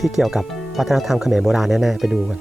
ที่เกี่ยวกับวัฒนธรรมเขมรโบราณแน่ๆไปดูกัน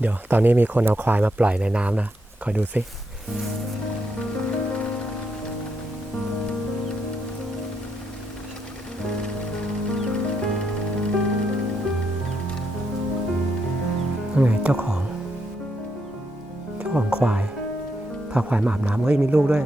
เดี๋ยวตอนนี้มีคนเอาควายมาปล่อยในน้ำนะ คอยดูสิ นั่นไงเจ้าของ เจ้าของควายพาควายมาอาบน้ำเฮ้ยมีลูกด้วย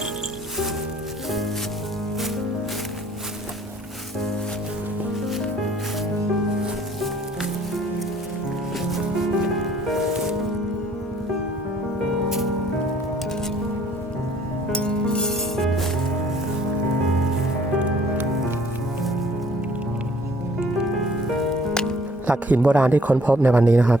หลักหินโบราณที่ค้นพบในวันนี้นะครับ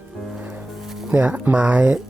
เนี่ยไม้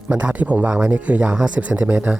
บรรทัดที่ผมวางไว้นี่คือยาว 50เซนติเมตรนะ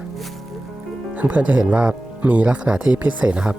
เพื่อนๆจะเห็นว่ามีลักษณะที่พิเศษนะครับ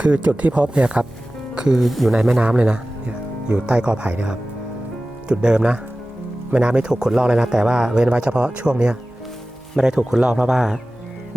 คือจุดที่พบเนี่ยครับ คืออยู่ในแม่น้ำเลยนะเนี่ยอยู่ใต้กอไผ่เนะครับ จุดเดิมนะ แม่น้ำไม่ถูกขุดลอกเลยนะ แต่ว่าเว้นไว้เฉพาะช่วงเนี้ยไม่ได้ถูกขุดลอกเพราะว่า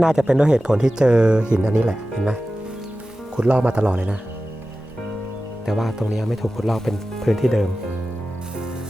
น่าจะเป็นด้วยเหตุผลที่เจอหินอันนี้แหละ เห็นไหมขุดลอกมาตลอดเลยนะ แต่ว่าตรงนี้ไม่ถูกขุดลอกเป็นพื้นที่เดิม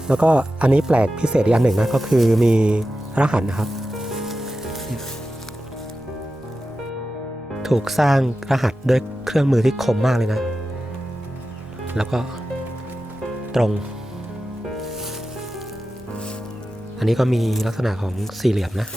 แล้วก็อันนี้แปลกพิเศษอีกอันหนึ่งนะก็คือมีรหัสนะครับ ถูกสร้างรหัสด้วยเครื่องมือที่คมมากเลยนะ แล้วก็ตรง อันนี้ก็มีลักษณะของสี่เหลี่ยมนะ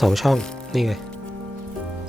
สองช่องนี่ไง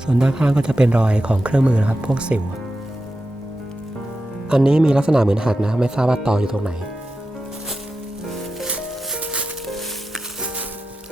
ส่วนด้านข้างก็จะเป็นรอยของเครื่องมือนะครับ พวกสิว อันนี้มีลักษณะเหมือนหักนะ ไม่ทราบว่าตออยู่ตรงไหน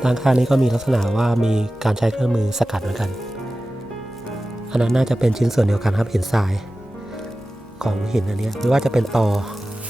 ด้านข้างนี้ก็มีลักษณะว่ามีการใช้เครื่องมือสกัดเหมือนกัน อันนั้นน่าจะเป็นชิ้นส่วนเดียวกันครับหินทราย ของหินอันนี้หรือว่าจะเป็นตอ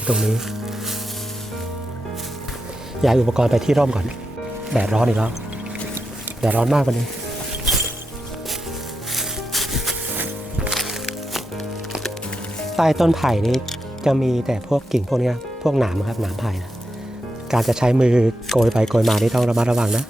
ตรงนี้ ย้ายอุปกรณ์ไปที่ร่มก่อน แดดร้อนอีกแล้ว แดดร้อนมากวันนี้ ต้ต้นไผ่นี้จะมีแต่พวกกิ่งพวกนี้พวกหนามครับหนามไผ่นะการจะใช้มือโกยไปโกยมานี่ต้องระมัดระวังนะ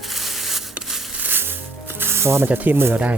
เพราะว่ามันจะทิ่มมือเราได้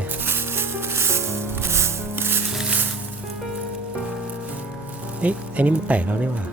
เอ๊ะไอ้นี่มันแตกแล้วนี่ว่า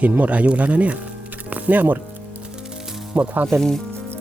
หินหมดอายุแล้วนะเนี่ยเนี่ยหมดหมดความเป็น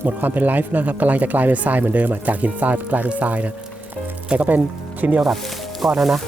หมดความเป็นไลฟ์นะครับกำลังจะกลายเป็นทรายเหมือนเดิมอะจากหินทรายกลายเป็นทรายนะแต่ก็เป็นชิ้นเดียวกับก้อนนั้นนะ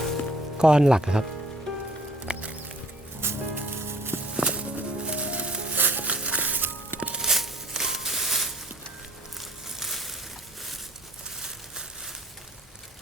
ก้อนหลักอะครับ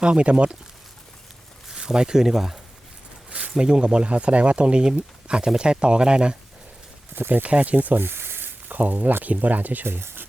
อ้าวมีแต่มด เอาไว้คืนดีกว่า ไม่ยุ่งกับมดแล้วครับ แสดงว่าตรงนี้อาจจะไม่ใช่ตอก็ได้นะ จะเป็นแค่ชิ้นส่วนของหลักหินโบราณเฉยๆ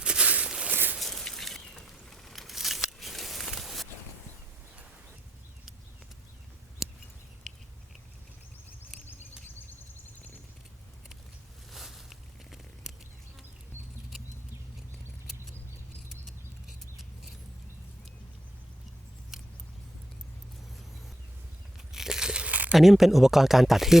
อันนี้มันเป็นอุปกรณ์การตัดที่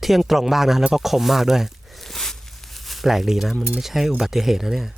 เที่ยงตรงมากนะ แล้วก็คมมากด้วย แปลกดีนะ มันไม่ใช่อุบัติเหตุนะเนี่ย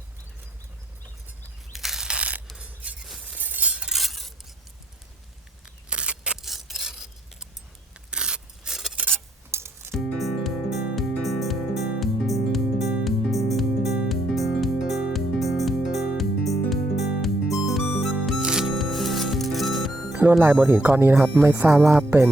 ลวดลายบนหินก้อนนี้นะครับ ไม่ทราบว่าเป็น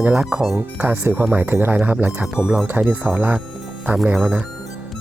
สัญลักษณ์ของการสื่อความหมายถึงอะไรนะครับ หลังจากผมลองใช้ดินสอลากตามแนวแล้วนะ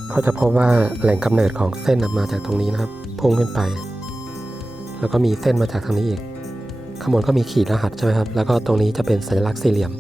เขาจะพบว่าแหล่งกำเนิดของเส้นมาจากตรงนี้นะครับ พุ่งขึ้นไป แล้วก็มีเส้นมาจากทางนี้อีกข้างบนก็มีขีดรหัสใช่ไหมครับ แล้วก็ตรงนี้จะเป็นสัญลักษณ์สี่เหลี่ยม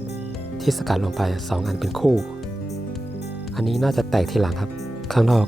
ที่สกัดลงไปสองอันเป็นคู่ อันนี้น่าจะแตกทีหลังครับ ข้างนอก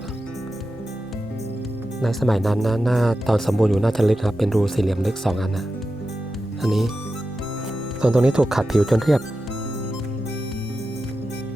ในสมัยนั้นนะหน้าตอนสมบูรณ์อยู่น่าจะลึกครับ เป็นรูสี่เหลี่ยมลึกสองอันนะอันนี้ส่วนตรงนี้ถูกขัดผิวจนเรียบ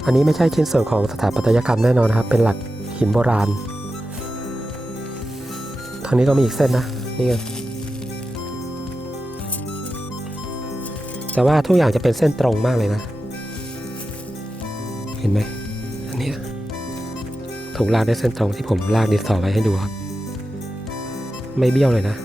อันนี้ไม่ใช่ชิ้นส่วนของสถาปัตยกรรมแน่นอนนะครับ เป็นหลักหินโบราณ ทางนี้ก็มีอีกเส้นนะ นี่ไง แต่ว่าทุกอย่างจะเป็นเส้นตรงมากเลยนะ เห็นไหม อันนี้ถูกลากด้วยเส้นตรงที่ผมลากดินสอไว้ให้ดูครับ ไม่เบี้ยวเลยนะ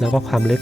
แล้วก็ความลึก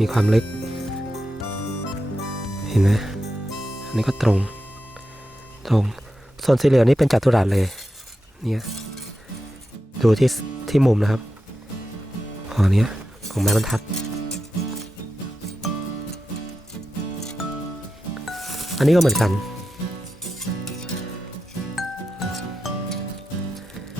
มีความลึก เห็นไหม อันนี้ก็ตรง ตรง ส่วนสีเหลืองนี่เป็นจัตุรัสเลย เนี่ยดูที่ที่มุมนะครับของเนี้ยของไม้บรรทัด อันนี้ก็เหมือนกัน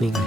นี่ไง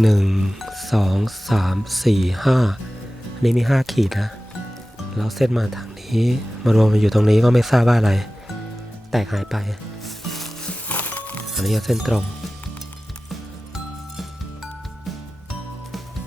หนึ่ง สองสามสี่ห้าอันนี้มีห้าขีดนะ แล้วเส้นมาทางนี้ มารวมมาอยู่ตรงนี้ก็ไม่ทราบว่าอะไร แตกหายไป อันนี้เส้นตรง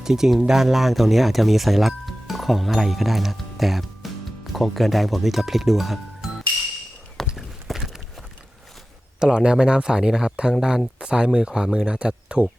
จริงๆ ด้านล่างตรงนี้อาจจะมีสัญลักษณ์ของอะไรก็ได้นะ แต่คงเกินแรงผมที่จะพลิกดูครับ ตลอดแนวแม่น้ำสายนี้นะครับ ทั้งด้านซ้ายมือขวามือนะจะถูก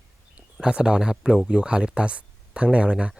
รัษฎรนะครับปลูกยูคาลิปตัสทั้งแนวเลยนะ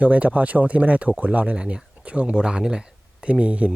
ยกเว้นเฉพาะช่วงที่ไม่ได้ถูกขุดลอกนี่แหละเนี่ยช่วงโบราณนี่แหละ ที่มีหิน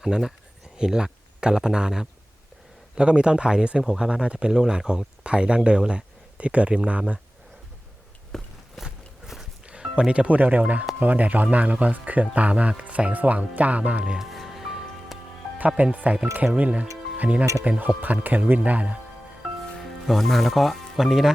อันนั้นอะหินหลักกัลปนานะครับ แล้วก็มีต้นไผ่นี้ซึ่งผมคาดว่าน่าจะเป็นลูกหลานของไผ่ดั้งเดิมนั่แหละ ที่เกิดริมน้ำนะวันนี้จะพูดเร็วๆนะ เพราะว่าแดดร้อนมากแล้วก็เคืองตามาก แสงสว่างจ้ามากเลยถ้าเป็นแสงเป็นเคลวินนะ อันนี้น่าจะเป็น 6,000 เคลวินได้นะ ร้อนมากแล้วก็วันนี้นะ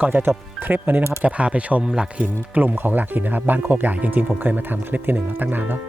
ก่อนจะจบทริปวันนี้นะครับจะพาไปชมหลักหินกลุ่มของหลักหินนะครับบ้านโคกใหญ่จริงๆผมเคยมาทำคลิปที่หนึ่งแล้วตั้งนานแล้ว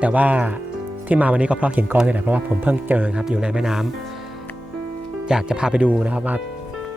แต่ว่าที่มาวันนี้ก็เพราะหินก้อนนี่แหละเพราะว่าผมเพิ่งเจอครับอยู่ในแม่น้ำอยากจะพาไปดูนะครับว่า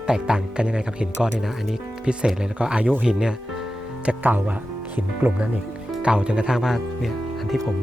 แตกต่างกันยังไงกับหินก้อนนี่นะ อันนี้พิเศษเลยแล้วก็อายุหินเนี่ยจะเก่ากว่าหินกลุ่มนั้นอีกเก่าจนกระทั่งว่าเนี่ยอันที่ผม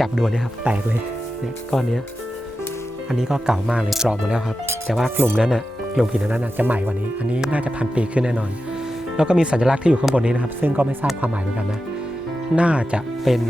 จับดูนี่ยครับ แตกเลยเนี่ยก้อนเนี้ยอันนี้ก็เก่ามากเลยกรอบหมดแล้วครับ แต่ว่ากลุ่มนั้นน่ะ กลุ่มหินนั้นนะจะใหม่กว่านี้ อันนี้น่าจะพันปีขึ้นแน่นอน แล้วก็มีสัญลักษณ์ที่อยู่ข้างบนนี้นะครับ ซึ่งก็ไม่ทราบความหมายเหมือนกันนะ น่าจะเป็น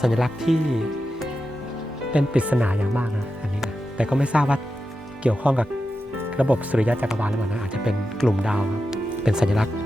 สัญลักษณ์ที่เป็นปริศนาอย่างมากนะอันนี้นะแต่ก็ไม่ทราบว่าเกี่ยวข้องกับระบบสุริยะจักรวาลหรือเปล่านะอาจจะเป็นกลุ่มดาวครับเป็นสัญลักษณ์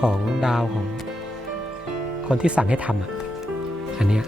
ของดาวของคนที่สั่งให้ทำอะอันเนี้ย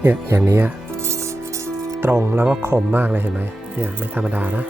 เนี่ยอย่างนี้อะตรงแล้วก็คมมากเลยเห็นไหมเนี่ยไม่ธรรมดานะ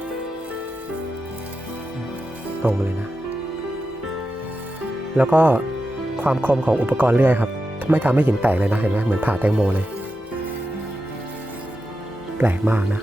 ตรงไปเลยนะ แล้วก็ความคมของอุปกรณ์เลื่อยครับ ไม่ทำให้หินแตกเลยนะเห็นไหมเหมือนผ่าแตงโมเลย แปลกมากนะ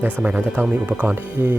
ในสมัยนั้นจะต้องมีอุปกรณ์ที่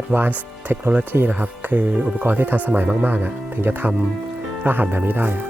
advanced technology นะครับ คืออุปกรณ์ที่ทันสมัยมากๆอะ่ะ ถึงจะทำรหัสแบบนี้ได้อะ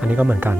อันนี้ก็เหมือนกัน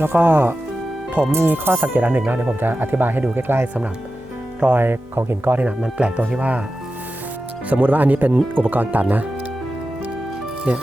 แล้วก็ผมมีข้อสังเกตอันหนึ่งนะเดี๋ยวผมจะอธิบายให้ดูใกล้ๆสำหรับรอยของหินก้อนนี่นะมันแปลกตรงที่ว่า สมมุติว่าอันนี้เป็นอุปกรณ์ตัดนะเนี่ย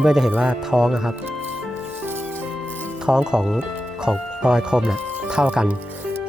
เพื่อนๆจะเห็นว่าท้องนะครับ ท้องของของรอยคมนะ่ะเท่ากัน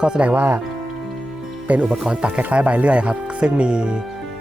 ก็แสดงว่าเป็นอุปกรณ์ตัดคล้ายๆใบเลื่อยครับ ซึ่งมี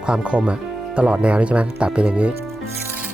ความคมอะตลอดแนวนี่ใช่ไหมตัดเป็นอย่างนี้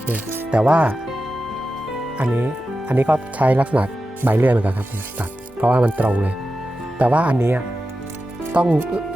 เนี่ยแต่ว่าอันนี้อันนี้ก็ใช้ลักษณะ ใบเลื่อยเหมือนกันครับตัด เพราะว่ามันตรงเลย แต่ว่าอันนี้ต้อง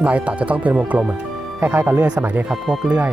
ใบตัดจะต้องเป็นวงกลมอะคล้ายๆกับเลื่อยสมัยนี้ครับพวกเลื่อย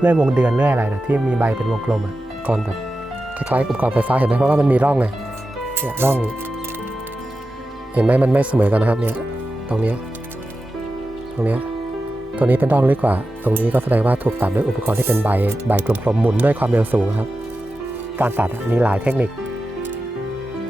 เลื่อยวงเดือนเลื่อยอะไรนะที่มีใบเป็นวงกลมอะก่อนแบบคล้ายๆอุปกรณ์ไฟฟ้าเห็นไหมเพราะว่ามันมีร่องไงเนี่ยร่อง เห็นไหมมันไม่เสมอกันนะครับเนี่ยตรงนี้ตรงนี้ตัวนี้เป็นร่องลึกกว่า ตรงนี้ก็แสดงว่าถูกตัดด้วยอุปกรณ์ที่เป็นใบใบกลมๆหมุนด้วยความเร็วสูงครับ การตัดมีหลายเทคนิค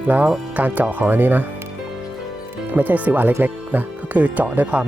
แล้วการเจาะของอันนี้นะ ไม่ใช่สิวอันเล็กๆนะก็คือเจาะด้วยความ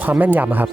ความแม่นยำครับ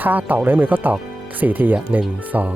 ถ้าตอกด้วยมือก็ตอกสี่ทีอะหนึ่งสอง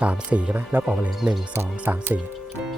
สามสี่ใช่ไหมแล้วออกมาเลยหนึ่งสองสามสี่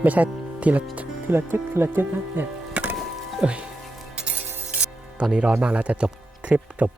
ไม่ใช่ทีละทีละจึ๊กทีละจึ๊กนะเนี่ยเอ้ยตอนนี้ร้อนมากแล้วจะจบคลิปจบ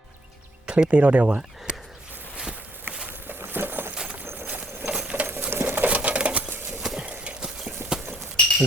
คลิปนี้เราเร็วอะ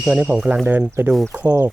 เพื่อนๆนี่ผมกำลังเดินไปดูโคก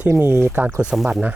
ที่มีการขุดสมบัตินะ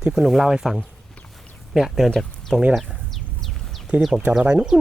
ที่คุณลุงเล่าให้ฟัง เนี่ยเดินจากตรงนี้แหละ ที่ที่ผมจอดรถไว้นู่น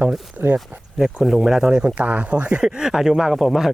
ต้องเรียกเรียกคุณลุงไม่ได้ต้องเรียกคุณตา เพราะอายุมากกว่าผมมาก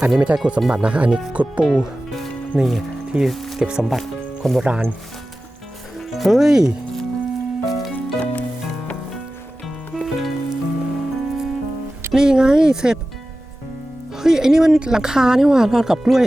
อันนี้ไม่ใช่ขุดสมบัตินะ อันนี้ขุดปูนี่ที่เก็บสมบัติคนโบราณ เฮ้ย เสร็จ เฮ้ยไอ้นี่มันหลังคานี่ว่ารอดกับกล้วย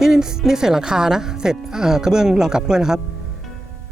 นี่นี่นี่เสร็จหลังคานะเสร็จกระเบื้องรอกับกล้วยนะครับ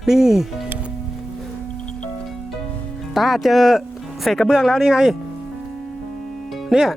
นี่ตาเจอเศษกระเบื้องแล้วนี่ไง เนี่ย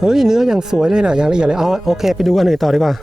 เฮ้ยเนื้ออย่างสวยเลยนะอย่างละเอียดเลยเอาโอเค ไปดูอันอื่นต่อดีกว่า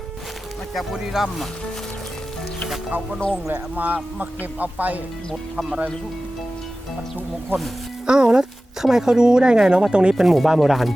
มาจากบุรีรัมย์อะ เขากระโดงแหละเอามามาเก็บเอาไปหมดทำอะไรไม่รู้บรรทุกมงคลอ้าวแล้วทำไมเขารู้ได้ไงเนาะว่าตรงนี้เป็นหมู่บ้านโบราณ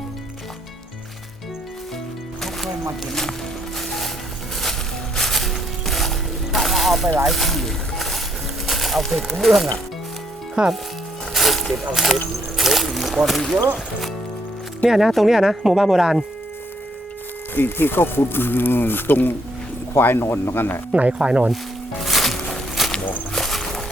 เขาเคยมาเห็นถ้ามาเอาไปหลายที่เอาเศษกระเบื้องอะครับเก็บเอาเศษเศษอีกก้อนเยอะเนี่ยนะ ตรงเนี้ยนะหมู่บ้านโบราณที่ที่เขาขุดอืมตรงควายนอนตรงนั้นแหละไหนควายนอน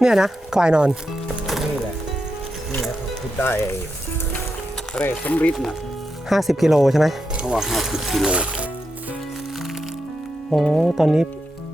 เนี่ยนะควายนอน นี่แหละ นี่แหละเขาขุดได้ไอ้เรศสมฤทธิ์น่ะ50กิโลใช่ไหมเขาว่าห้าสิบกิโลโอ้ตอนนี้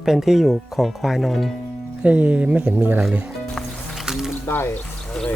เป็นที่อยู่ของควายนอนเอ้ยไม่เห็นมีอะไรเลย มันได้อะไร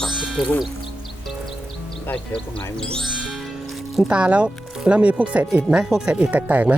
พระพุทธรูป ได้แถวตรงไหนไม่รู้คุณตาแล้วแล้วมีพวกเศษอิฐไหมพวกเศษอิฐแตกๆไหม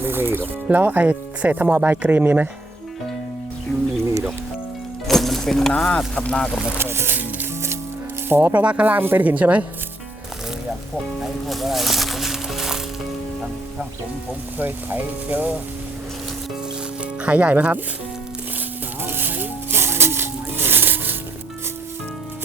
ไม่มีหรอก แล้วไอเศษทมอใบกรีมมีไหม เป็นนาทำนาก็ไม่เคยได้กินอ๋อเพราะว่าข้างล่างมันเป็นหินใช่ไหมเอออย่างพวกไถพวกอะไรผมทางทางผมผมเคยไถเจอหายใหญ่ไหมครับสาวไถก็ไอ้ไหน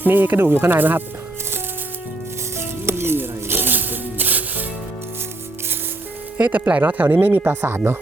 มีกระดูกอยู่ข้างในไหมครับไม่มีอะไรเลยมันเป็นเอ๊ะแต่แปลกเนาะแถวนี้ไม่มีปราสาทเนาะ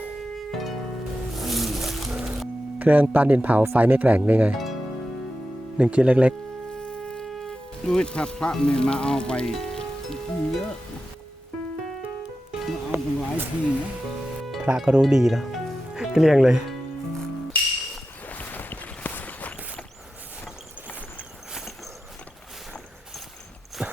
เครื่องปั้นดินเผาไฟไม่แกร่งได้ไง หนึ่งชิ้นเล็กดูถ้าพระไม่มาเอาไปมีเยอะมาเอาตั้งหลายทีนะๆพระก็รู้ดีแล้วเกลี้ยงเลย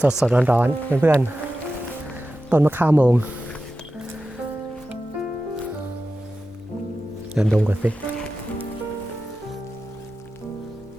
สดสดร้อนร้อนๆเพื่อนๆต้นมะข่าโมง เดินดมก่อนสิ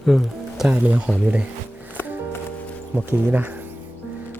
อืมใช่มันยังหอมอยู่เลย เมื่อกี้นะ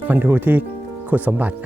มันดูที่ขุดสมบัติ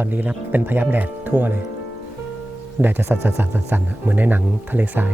ตอนนี้นะเป็นพยับแดดทั่วเลย แดดจะสั่นสั่นสั่นะเหมือนในหนังทะเลทราย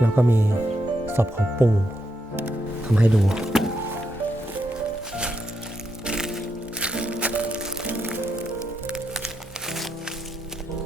แล้วก็มีศพของปู่ทำให้ดู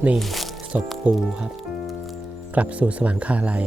นี่ศพปูครับ กลับสู่สวรรคาลัย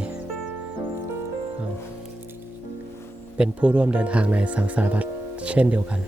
เป็นผู้ร่วมเดินทางในสังสารวัฏเช่นเดียวกัน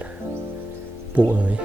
ปู่เอ๋ย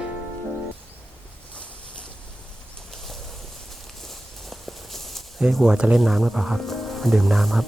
เฮ้ยวัวจะเล่นน้ำหรือเปล่าครับ มาดื่มน้ำครับ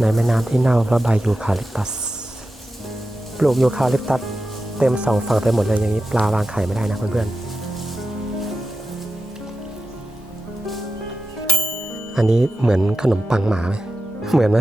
ในแม่น้ำที่เน่าเพราะใบยูคาลิปตัส ปลูกยูคาลิปตัส เต็มสองฝั่งไปหมดเลยอย่างนี้ปลาวางไข่ไม่ได้นะเพื่อนๆ อันนี้เหมือนขนมปังหมาไหม เหมือนไหม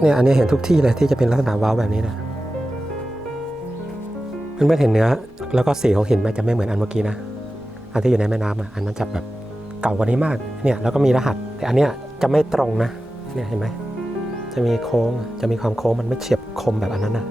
เนี่ยอันนี้เห็นทุกที่เลยที่จะเป็นลักษณะว้าวแบบนี้นะ เพื่อนเห็นเนื้อ แล้วก็สีของหินมันจะไม่เหมือนอันเมื่อกี้นะ อันที่อยู่ในแม่น้ำอะอันนั้นจะแบบเก่ากว่านี้มาก เนี่ยแล้วก็มีรหัส แต่อันเนี้ยจะไม่ตรงนะ เนี่ยเห็นไหม จะมีโค้ง จะมีความโค้งมันไม่เฉียบคมแบบอันนั้นนะ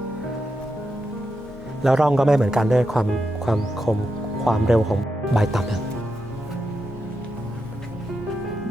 แล้วร่องก็ไม่เหมือนกันด้วยความความคมความเร็วของใบตัดนะ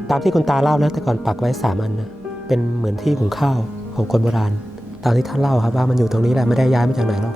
ตามที่คุณตาเล่าแล้วแต่ก่อนปักไว้สามอันนะเป็นเหมือนที่หุงข้าวของคนโบราณ ตามที่ท่านเล่าครับว่ามันอยู่ตรงนี้แหละไม่ได้ย้ายมาจากไหนหรอก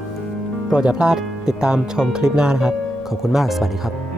ปรดอย่าพลาดติดตามชมคลิปหน้านะครับ ขอบคุณมาก สวัสดีครับ